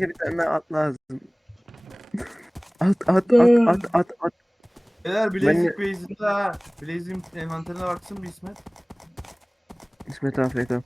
bir tane daha at lazım. At at at at at at. Beyler Blazik base'inde ha. Blazing envanterine baksın bir İsmet. İsmet afiyet olsun.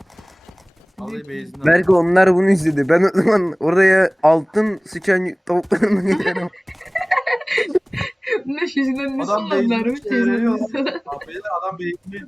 Vallahi base'inde. Belki onlar bunu izledi. Ben o zaman oraya altın sıçan tavuklarını getiririm. Bunlar yüzünden nasıl Adam anlarmış benzin veriyor. yüzünden. Abi adam base'inde.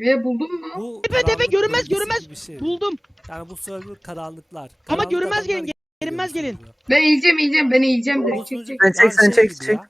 Ve buldun mu? Bu Tepe tepe karanlık görünmez bölgesi görünmez. gibi bir şey. Buldum. Yani bu server karanlıklar. Ama Karanlık görünmez adamlar gelin, görünmez geliyor gelin. sanıyor. Ben yiyeceğim yiyeceğim ben yiyeceğim Bu direkt çek çek. Sen çek, sen çek, çek. ya.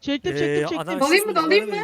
Çektim Ee, çektim çektim. Dalayım mı, dalayım mı?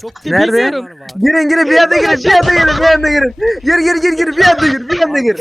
Çok Nerede? var. Girin girin bir anda girin bir anda girin bir anda girin. Gir gir gir gir bir anda gir bir anda gir.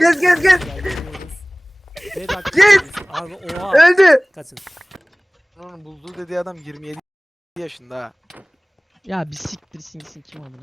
Gez, gez, gez. Gez. Abi oha. Öldü. Kaçın. Onun bulduğu dediği adam 27 yaşında ha. Ya bir siktirsin gitsin kim amına.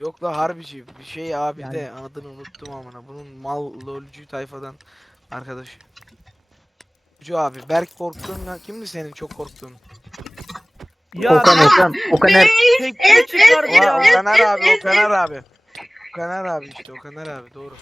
Yok la harbici bir şey abi Yani- de adını unuttum amına. Bunun mal lolcu tayfadan arkadaşı. Lolcu abi Berk korktun ya kimdi senin çok korktuğun? Okan Okan Okan er. Tekme çıkardı ya. Okaner abi Okaner abi. Okaner abi işte Okaner abi doğru.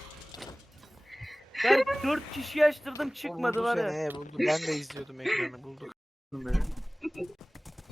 Ben 4 kişi açtırdım çıkmadı buldu var ya. seni, he, buldu. Ben de izliyordum ekranı bulduk.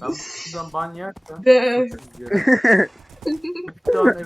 Ben buradan ban yersem.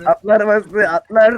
Atlar bastı atlar.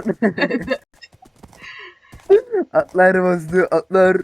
atlar bastı atlar.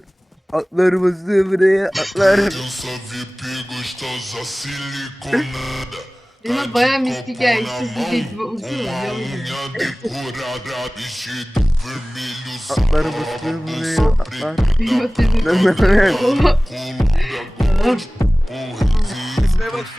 Atlar bastı buraya atlar. Benim bayağı mistik ya. İşte. Bu uçuyor. Unha decorada, vestido vermelho, Atlar bastı buraya atlar. Bir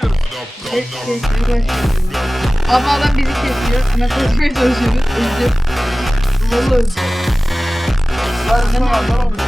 başlayalım. Ama adam bizi kesiyor. Hemen kaçmaya çalışıyoruz. Öldü. Vallahi öldü. Ben sana anlamamışım.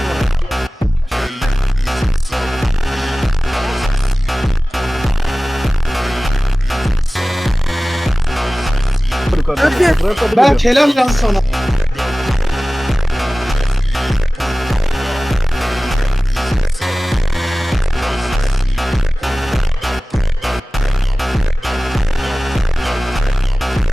Ben helal lan sana.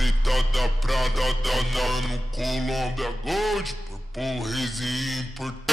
fritada prada danando Colômbia Gold, por resin importada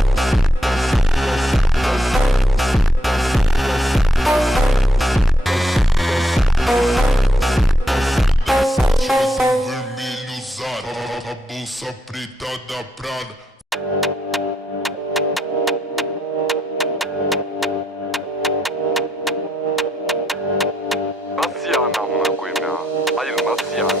nasıl yani?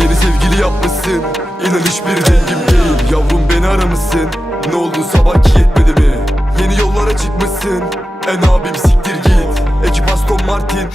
Yeni sevgili yapmışsın İnan hiçbir dengim değil. Yavrum beni aramışsın. Ne oldu sabah ki yetmedi mi? Yeni yollara çıkmışsın. En abim siktir git. Ekip Aston Martin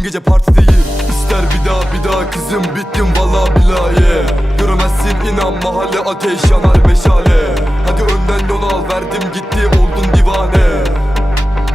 Tüm gece partideyim İster bir daha bir daha kızım bittim valla billahi. Yeah. Göremezsin inan mahalle ateş yanar meşale. Hadi önden yol al verdim gitti oldun divane.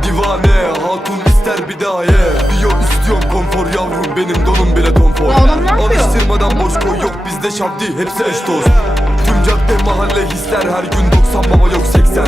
Divane hatun ister bir daha ye. Biyo istiyorum konfor yavrum benim donum bile konfor? Alıştırmadan boş koy yok bizde şabdi hepsi eş dost. Tüm cadde mahalle hisler her gün 90 baba yok 80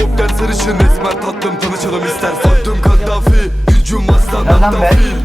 Kokteyl sarışın esmer tatlım tanışalım ister. Sattım Kaddafi gücüm aslan Hattafil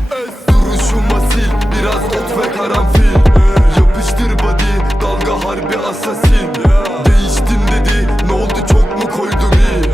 Duruşum asil biraz ot ve karanfil. Yapıştır body dalga harbi asasin. Değiştin dedi ne oldu çok mu koydum iyi?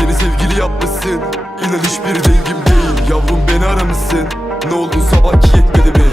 Yeni sevgili yapmışsın İnan hiçbir dengim değil. Yavrum beni aramışsın Ne oldu sabah ki yetmedi mi?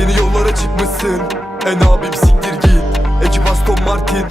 Yeni yollara çıkmışsın En abim siktir git. Ekip Aston Martin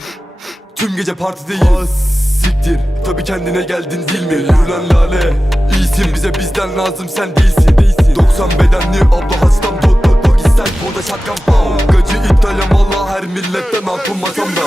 Tüm gece partideyiz siktir Tabi kendine geldin değil mi? Ulan lale. İyisin bize bizden lazım sen değilsin, değilsin. 90 bedenli abla hastam dot dot dot ister. Koda şatkan pow Gacı İtalyan valla her milletten atılmasam da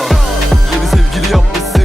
Yeni sevgili yapmışsın.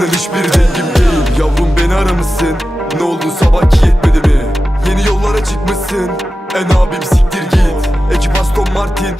İnan hiçbir dengim değil. Yavrum beni aramışsın. Ne oldu sabah ki yetmedi mi? Yeni yollara çıkmışsın. En abim siktir git. Ekip Aston Martin.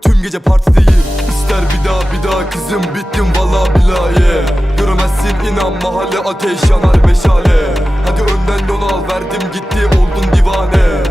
Tüm gece partideyim İster bir daha bir daha kızım. Bittim valla billahi. Göremezsin inan mahalle ateş yanar meşale. Hadi önden yol al verdim gitti oldun Divane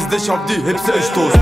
bizde şabdi hepsi eş dost.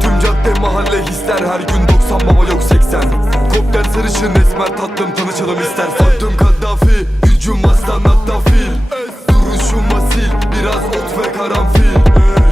Tüm cadde mahalle hisler her gün 90 baba yok 80 Koktel sarışın esmer tatlım tanışalım istersen. Adım Kaddafi gücüm aslan hatta fil Duruşum asil biraz ot ve karanfil.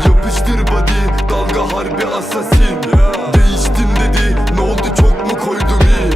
Yapıştır body dalga harbi asasin. Değiştin dedi ne oldu çok mu koydum iyi?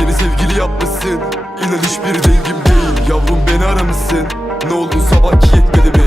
Yeni sevgili yapmışsın İnan hiçbir dengim değil. Yavrum beni aramışsın Ne oldu sabah ki yetmedi mi?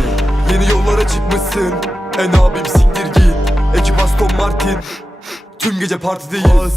Yeni yollara çıkmışsın En abim siktir git. Ekip Aston Martin. Tüm gece partideyiz.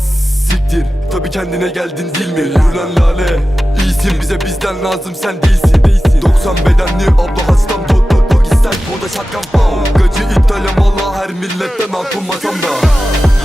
Siktir. Tabi kendine geldin değil mi? Yürülen lale İyisin. Bize bizden lazım sen değilsin, değilsin. 90 bedenli abla hastam. Tok tok tok ister. Koda şatkan pow Gacı İtalyan valla her milletten aklım masamda.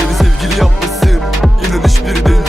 Yeni sevgili yapmışsın. İnan hiçbir dengim